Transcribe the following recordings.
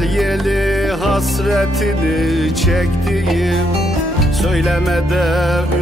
diyeli hasretini çektiğim Söylemede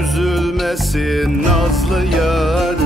üzülmesin nazlı yar.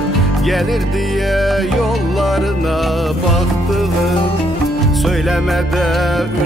Gelir diye yollarına baktığım Söylemede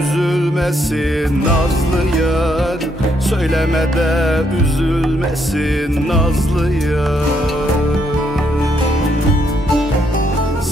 üzülmesin nazlı yar. Söylemede üzülmesin nazlı yar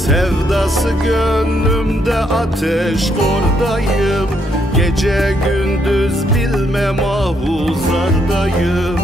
Sevdası gönlümde ateş kordayım. Gece gündüz bilmem ahuzardayım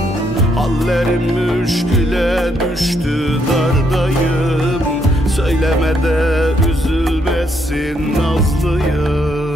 Hallerim müşküle düştü dardayım. Söylemede üzülmesin nazlı yar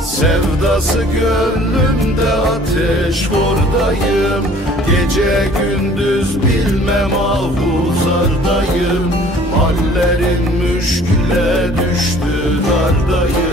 Sevdası gönlümde ateş kordayım Gece gündüz bilmem ahuzardayım Hallerin müşküle düştü dardayım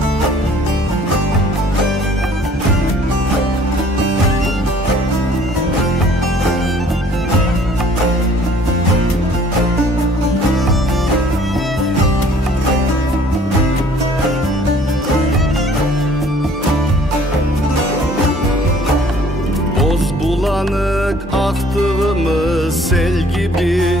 bulanık aktığımız sel gibi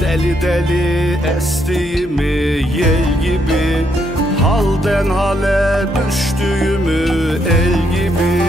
Deli deli estiğimi yel gibi Halden hale düştüğümü el gibi.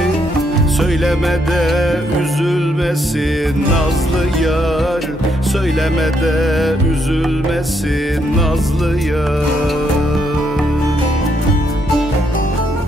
Söylemede üzülmesin nazlı yar Söylemede üzülmesin nazlı yar.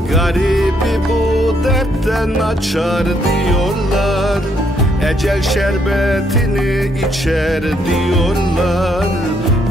Garibi bu dertten açar diyorlar Ecel şerbetini içer diyorlar.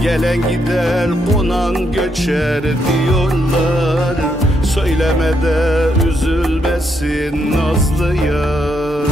Gelen gider konan göçer diyorlar. Söylemede üzülmesin nazlı yar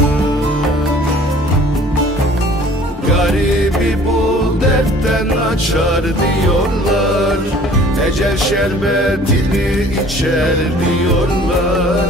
Garibi bu dertten açar diyorlar. Ecel şerbetini içer diyorlar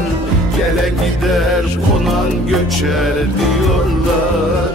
Gelen gider konan göçer diyorlar.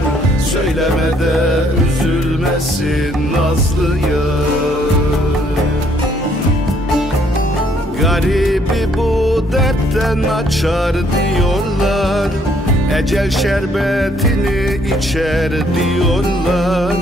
Söylemede üzülmesin nazlı yar Garibi bu dertten açar diyorlar. Ecel şerbetini içer diyorlar.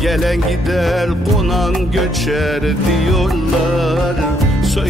Gelen gider konan göçer diyorlar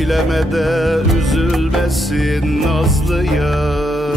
Söylemede üzülmesin nazlı yar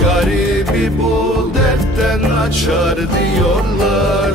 Garibi bu dertten açar diyorlar.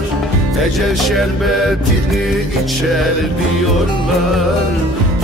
Ecel şerbetini içer diyorlar.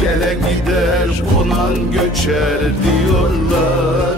Gelen gider konan göçer diyorlar.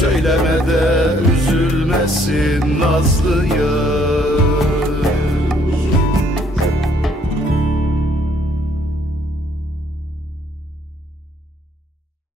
Söylemede üzülmesin nazlı yar